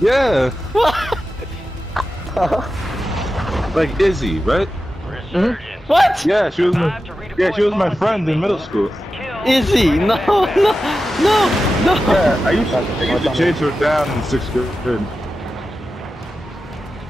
Yeah. like Izzy, right? Resurgence. What? Yeah, she was my Time to redeploy yeah she was my friend in middle school. Kill. Izzy, no, no, no, no. Yeah, I used to, I used to chase her down in sixth grade.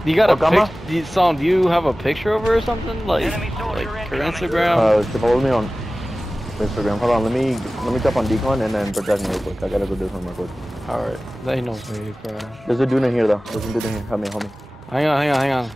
You got a Gamma? pic? do you- Son, do you have a picture of her or something? Like, Enemy like her. Instagram? Uh, to follow me on Instagram. Hold on, let me let me tap on decon and then protect me real quick. I gotta go do something real quick. Alright, they know me, bro. There's a dude in here though. There's a dude in here. Help me, help me. Hang on, hang on, hang on.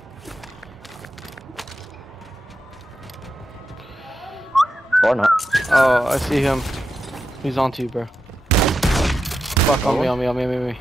Or not. Oh, I see him. He's on to you, bro. Fuck, on me, on me, on me, on me, on me.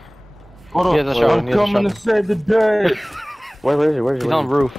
Hold on, He has a shotgun, I'm he has a coming to save the day. Where, where is he? Where is he? He's Where on is roof.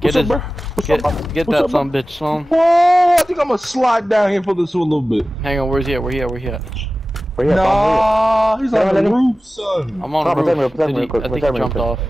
What's Get up, bro? What's get, get What's that up, son bitch, son. Whoa, I think I'm gonna slide down here for this one a little bit. Hang on, where's he at? Where he at? Where he at? he? Where he at? Nah, he's Let on the roof, son. I'm on Stop, the protect me, roof. protect me he, real I think he protect me jumped off.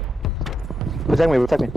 Protect me, protect me.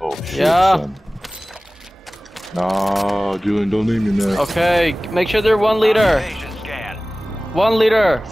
Oh shit, Yeah. son. Nah, Julian, don't leave me, man. Okay, make sure they're one liter. One liter.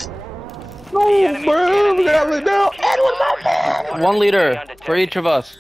No, enemy bro, we gotta lay down. Edward, my man. One liter for each of us.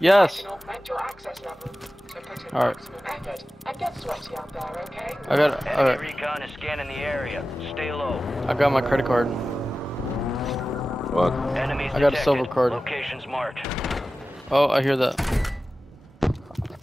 Listen, Yes. I can augment your access level to put in Alright. maximum effort and out there, okay? I got, Enemy alright. recon is scanning the area. Stay low. I got my credit card. What? Enemies I got a silver card. Locations marked. Oh, I hear that.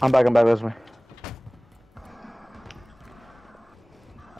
I'm back, I'm back, this way.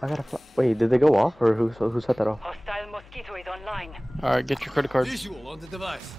I gotta fly. Wait, did they go off or who who set that off? Hostile mosquito is online. Alright, get your credit card. Visual on the device.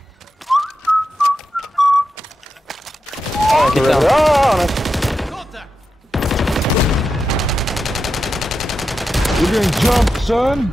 Oh, Get down. Oh, nice. Contact. We're getting jumped, son.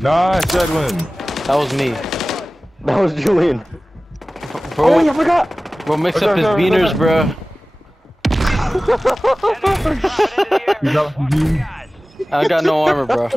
Nice, Edwin. That was me. That was Julian. Bro, Oh, yeah, I forgot. bro mix Okay, up his okay, beaners, okay. bro. You got you. I got no armor, bro.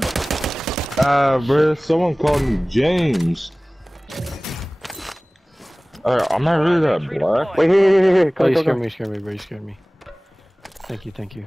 Ah, bro, someone called me James. Uh, I'm not really that black. Wait, here, here, here, here. Oh, you scared me, you scared me, bro. You scared me. Thank you, thank you.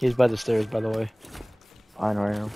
He's by the stairs, by the way. I know, I know.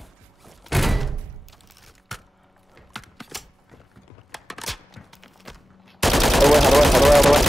Other way, other way, other way, other way.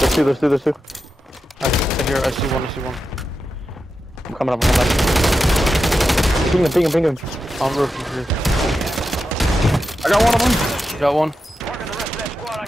There's two, there's two, there's two. I, I hear, I see one, I see one. I'm coming up, I'm coming up. Ping him, ping him, ping him. On roof, on roof. I got one of them. Got one.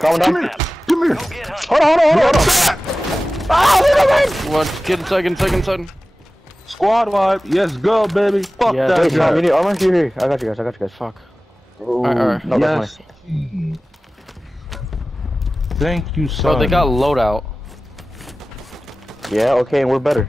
Marking the rest of that squad on Calm your down. map. Come here. Go get hunting. Hold on, hold on, hold on, hold on. Ah, wait, wait, wait. What? Get inside, get inside, get inside. Squad wipe. Yes, go, baby. Fuck Yeah, that Wait, Tom, guy. you need armor? Here, here. I got you guys, I got you guys. Fuck. Ooh, Alright, alright. No, yes. Thank you, son. Bro, they got loadout. Yeah, okay, and we're better.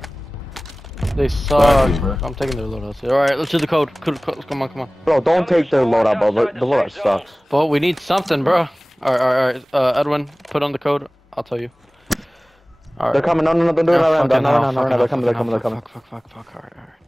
They suck. you. I'm taking their loadouts. Alright, let's do the code. Code, code. Come on, come on. Bro, don't take the loadout, bro. The the loadout sucks. But we need something, bro. Alright, alright, alright. Uh, Edwin, put on the code. I'll tell you. Alright. They're coming. No, no, no, don't do it. Oh, No, no, fucking no, hell, no, no, no, fucking no. They're hell, coming, they're fucking coming, they're hell, coming. Fuck, fuck, fuck, fuck. Alright, alright.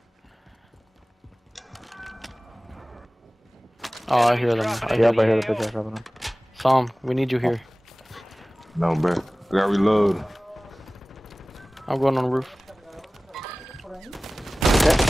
Oh, I hear them. I hear Yep, I them. hear the picture dropping on. Sam, we need you here. No, bro. I gotta reload. I'm going on the roof.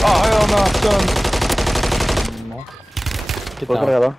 Oh, hell no, son. Get Look at down.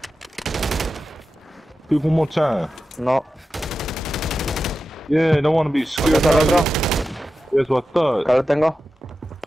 That, one more time. No. Yeah, don't want to be scared. Otro, otro. That's what I thought. Acá lo tengo.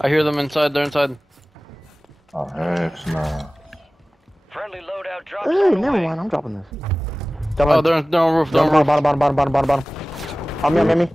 I hear them inside. They're inside. Oh, heck no. Friendly loadout drops Hey, on never mind. I'm dropping this. Oh, they're, they're on roof. They're Down, on bottom, roof. bottom, bottom, bottom, bottom, bottom, bottom. On me, on me, on me.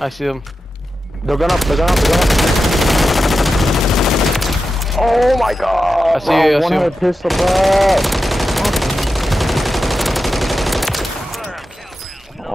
I see them. They're going up, they're going up, they're going up. Oh my god! I see you, I One see you. pistol back.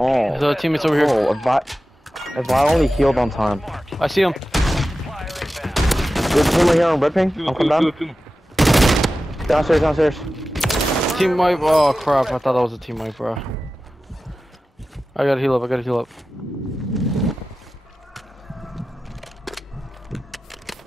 Oh. There's other teammates over here. Oh, if I, if I only healed on time. I see him. There's a team right here on red ping. I'm coming down. Downstairs, downstairs. Team wipe. Oh crap! I thought that was a team wipe, bro. I gotta heal up. I gotta heal up.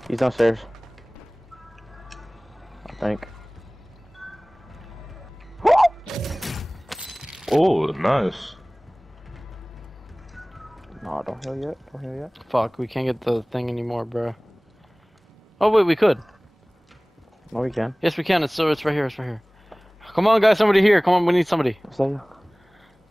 He's downstairs. I think. Oh, nice. Don't heal yet. Don't heal yet. Fuck, we can't get the thing anymore, bro. Oh wait, we could. No, we can. Yes, we can. It's so it's right here. It's right here. Come on, guys. Somebody here. Come on. We need somebody.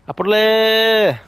Apurle.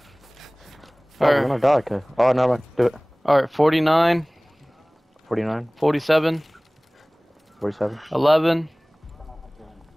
Oh, we're Alright. gonna die. Okay. Oh, never mind. Do it. All right. 49, 49, 47, 47, 11,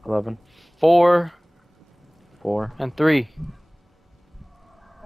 11, 4, 4. and 3.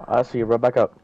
I see you, bro. Back up.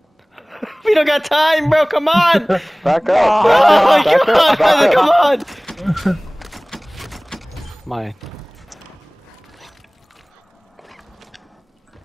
We don't got time, bro. Come on. Back up. Oh, back come up. on, Back come on. my.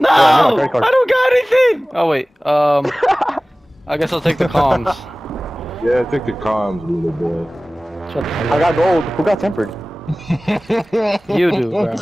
No, Yeah, no. I don't got anything. Oh wait. Um, I guess I'll take the comms. Yeah, take the comms, little boy. I got gold. Who got tempered? You do, bro.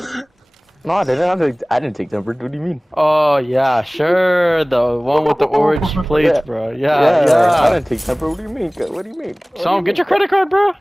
No, I didn't. I didn't, I didn't take tempered. What do you mean? Oh yeah, sure. The one with the orange plates, Yeah. bro. Yeah, I yeah. didn't take tempered. What do you mean? What do you mean? What do you get your credit card, bro.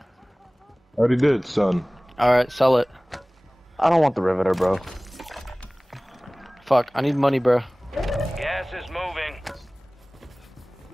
Already did, son. All right, sell it. I don't want the riveter, bro. Fuck, I need money, bro. Gas is moving.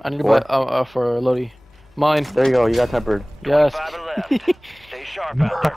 I need to For? buy uh, uh for Lodi. Mine. There you go. You got tempered. Yes. Five are left. Stay sharp out there.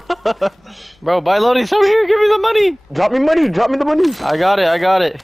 Bro, buy Lodi. Over here. Give me the money. Drop me money. Drop me the money. I got it. I got it.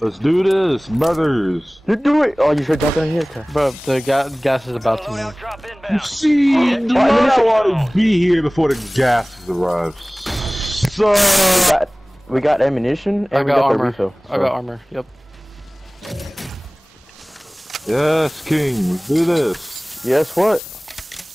Let's do this, brothers. You do it. Oh, you should jump in here. Okay. Bro, the ga gas is about to move. You see, do Alright, not let want to be here before the gas arrives. So, We got, we got ammunition and I we got got the armor. refill. I got armor. Yep. yes, King, let's do this. Yes, what?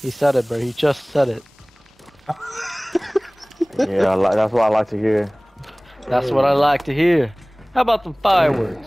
He said it, bro. He just said it. yeah, I li- that's what I like to hear. That's what I like to hear. How about some fireworks?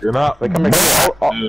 You're not. Wait, come here. Oh, oh.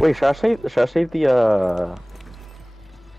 Wait, should I save? Should I save the uh,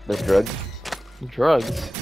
the drugs? Drugs.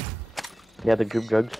Yeah, the group drugs.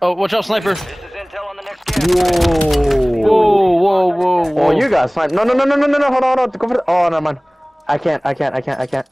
Oh, watch out, sniper. This is intel on the next gas. Whoa. Whoa, whoa, whoa, whoa. Oh, you got sniped. No, no, no, no, no, no, no. Hold on, hold on. Go for the. Oh, never mind. I can't. I can't. I can't. I can't.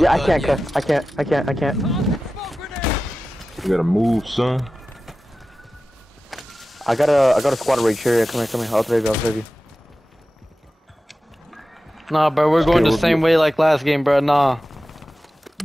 Yeah, I can't. Cuss. I can't. I can't. I can't. You gotta move, son. I got a. I got a squad right here. Come here. Come here. I'll save you. I'll save you. Nah, bro, we're going Okay, the same do- way like last game, bro. Nah.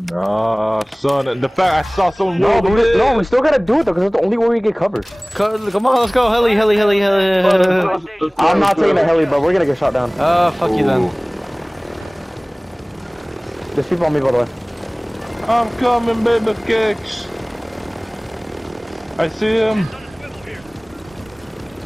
Nah, son. and The fact I saw someone No, move but we, no, we still gotta do it though, cause it's the only way we get covered. Co- Come on, let's go. Heli, heli, heli, heli. heli. I'm not taking a heli, but we're gonna get shot down. Oh, fuck you then. There's people on me, by the way. I'm coming, baby kicks. I see him.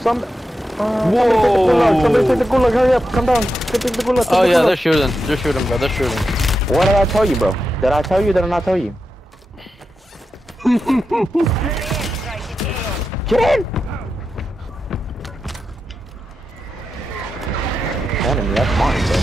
Some. Uh, Somebody take the gulag. Somebody take the gulag. Hurry up. Come down. Take the gulag. Take Oh the yeah, gulag. they're shooting. They're shooting, bro. They're shooting. What did I tell you, bro? Did I tell you? Did I not tell you? Get in! Enemy, that's mine, bro.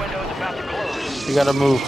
Window's about to close. You gotta move.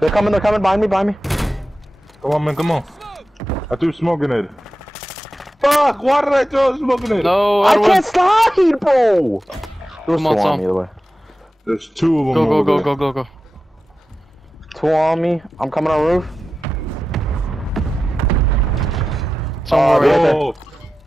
They're coming, they're coming behind me, behind me. Come on, man, come on. I threw a smoke grenade. Fuck! Why did I throw a smoke grenade? No, I Edwin. can't slide, bro! There was Come on, two on me, either way. There's two of them. Go, go, go, there. go, go, go. Two on me. I'm coming on roof. Somewhere. Uh, right there. Oh,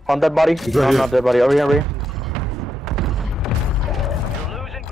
On dead body. right no, here. not dead body. Over here, over here.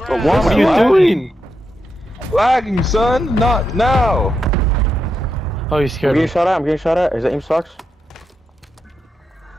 But what What are you doing? lagging, son. Not now. Oh, you I'm getting me. shot at. I'm getting shot at. Is that aim stocks?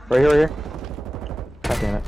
Right here, right here. God damn it.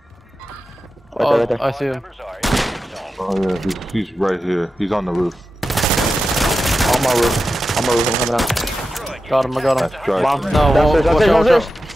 Right there, Oh, right there. I see him. Members are in the zone. Oh yeah, he's, he's right here. He's on the roof. On my roof. On my roof. I'm coming out. Got him. I got him. That's right. Bomb. No, Downstairs, watch downstairs, downstairs.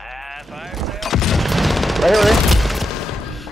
Ah, fire sale. Right here, right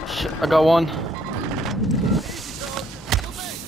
here. Shit, I got one.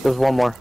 There's one more.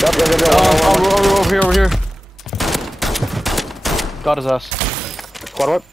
Yup, yup, yup, yup. Oh, one over, over, over here, over here. Got his ass. more. Squad what?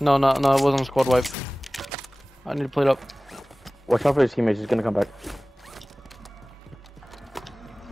No, no, no, it wasn't a squad wipe. I need to play it up. Watch out for his teammates. He's gonna come back.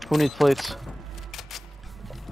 Who needs plates?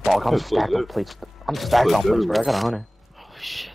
Dog, I'm Yes, stacked on plates. I'm stacked on plates, bro. I got a hundred. Holy shit.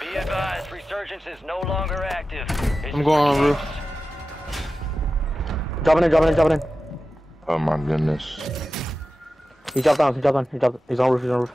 Be advised, resurgence is no longer active. It's I'm going on the roof. Dropping in, dropping in, dropping in. Oh my goodness. He dropped down. He dropped down. He dropped. He's on roof. He's on roof.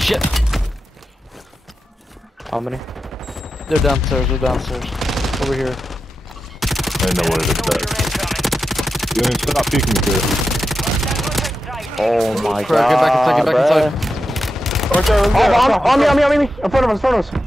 Shit. How many? They're downstairs. They're downstairs. Over here. I know what it is. Soldier That. incoming. You ain't stop peeking, kid. Oh my Crap, get back inside, get back god. inside. Right there, right Oh, there. on, on me, on me, on me, in front of us, in front of us.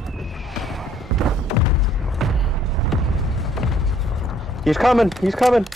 He's coming, he's coming.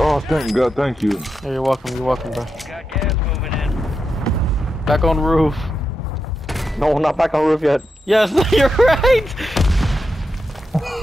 Oh, thank God, thank you. Yeah, you're welcome. You're welcome, bro. Got gas moving in. Back on roof. No, not back on roof yet. Yes, you're right.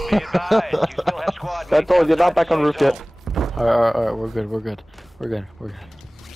Be advised, you still have squad I told you, not back on the roof yet. All right, all right, all right. We're good. We're good. We're good. We're good.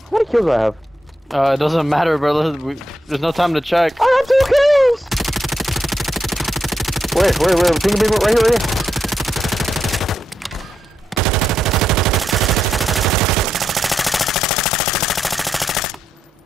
How many kills do I have? Uh, it doesn't matter, bro. There's no time to check. I have two kills! Wait, wait, wait, think of me right here, right here.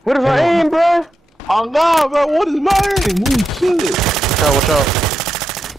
What is my aim, bro? Oh no, bro, what is my name? Holy shit. Watch out! Watch out!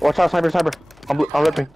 Watch out, sniper, sniper. I'm, I'm ripping.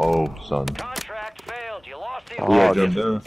Oh, son. Contract failed. You lost the Oh, Yeah, done, done.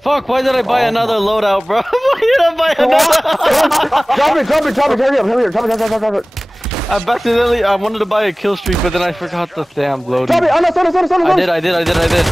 Fuck! Why did I buy Oh another loadout, bro? Why did I buy another? drop it, drop it, drop it, hurry up, hurry up, drop it, drop it, drop it, drop it. I accidentally I wanted to buy a kill streak, but then I forgot the damn loading. Drop it, oh no, son, son, son, I did, I did, I did, I did.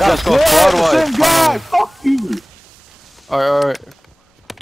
Let's go, Yeah, squad the wide. same guy. Fuck you. Alright, alright.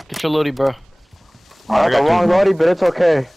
Get your loadie, bro. I got the wrong body, but it's okay.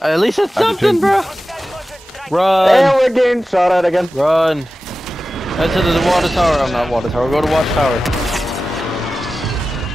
At least it's something, change bro. And Run, we're getting shot at again. run. Head to the water tower. I'm not water tower. Go to watch tower.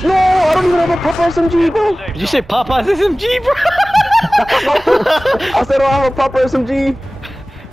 No, I don't even have a proper SMG, bro. Did you say Popeye's SMG, bro? I said I don't have a proper SMG.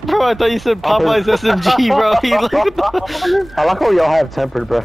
bro, I thought you said Popeye's SMG, bro. He like, I like how y'all have tempered, bro.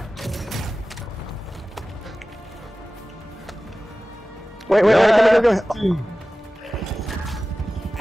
Wait, wait, wait, come here, come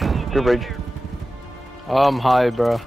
here. Good bridge. I'm high, bro.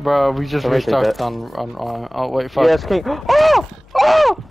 Bro, we just restocked on, on, on, oh wait, fuck. Yes, king. Oh! Oh!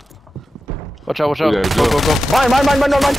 Watch out, watch out. Yeah, go, go. go, go. Mine, mine, mine, mine, mine, mine.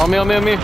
On me, on me, on me.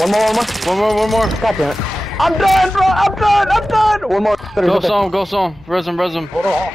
One more, one more. One more, one more. God damn it. I'm done, bro. I'm done. I'm done. One more. Go some, go some. Res him, res him. Hold on.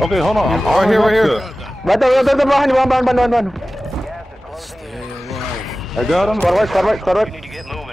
Okay, hold on. I'm Right here, right here. Right there, right there, behind you, behind, behind, behind, behind. Gas is closing in. I got him. Squad right, squad right, squad You right.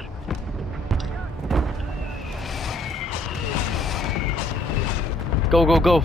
Go, go, go.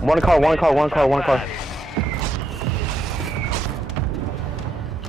One car, one car, one car, one car.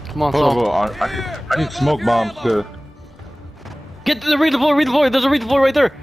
Come on, Hold on, Sam. hold on. I, I, need- I need smoke bombs to. Get to the redeploy, redeploy. There's a redeploy right there.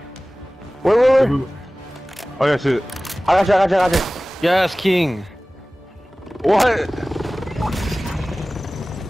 Wait, wait, wait. Oh, yeah, shit. I got you, I got you, I got you. Yes, king. What?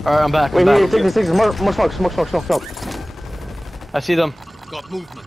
Alright, I'm back. I'm Wait, wait, wait, back. take this, take this. More, more smoke, smoke, smoke, smoke, smoke. I see them.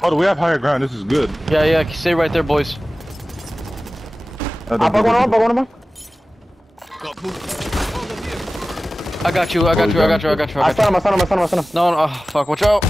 Oh, we have higher ground. This is good. Yeah, yeah. Stay right there, boys. Bug one on, bug one on. I got you. I got oh, you. I got you. I got you. I I got you. him, I stun him, I stun him, I stun him. No, no. Oh, fuck. Watch out.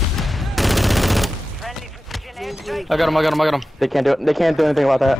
Friendly precision airstrike. I got him. I got him. I got him. They can't do it. They can't do anything about that.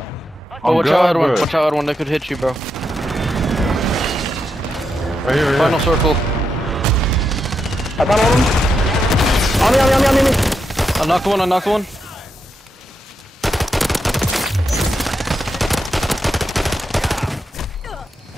Oh, I'm watch out, Edwin. Watch out, Edwin. They could hit you, bro. Right here, right Final here. circle. I stun him. On me, on me, on me, on me, on me. I knocked one. I knocked one.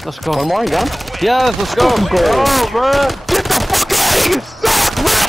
Let's go. One more, you got him? Yes, let's go. Oh, man. Get the fuck out of here. Suck, man.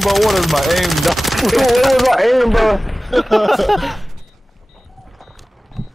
but what is my aim, dog? what is my aim, bro?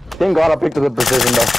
Thank God I picked up the precision, though.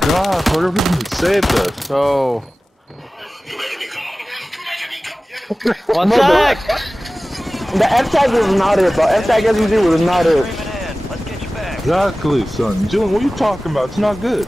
God. Whoever saved us. So. One sec. The F tag was not it, bro. F tag SMG was not it. Let's get you back. Exactly, son. Julian, what are you talking about? It's not good.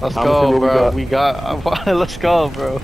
Let's How go, much bro. we We got. Let's go, bro.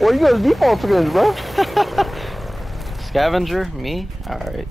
Well, you guys default skins, bro. Scavenger, me. All right.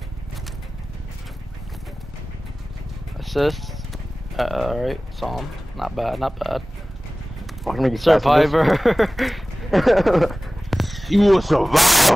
Assist. Uh, all right. Psalm. Not bad. Not bad. I can make Survivor. You a survivor.